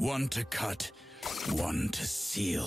One to cut, one to seal.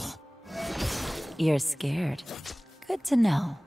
You're scared. Good to know.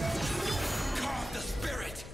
Never. Carve the spirit.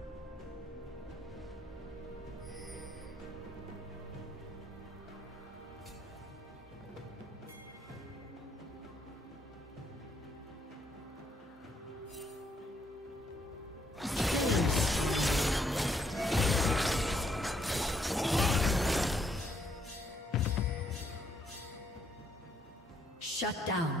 Shut down.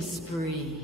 Spree.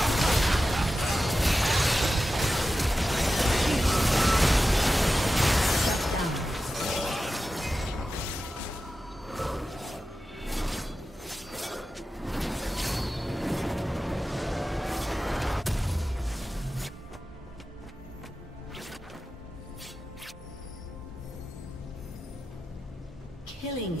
Killing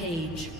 Rampage.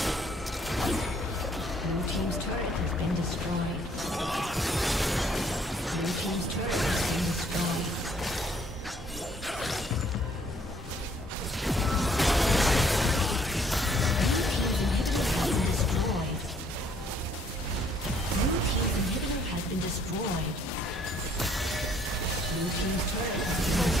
team's turret has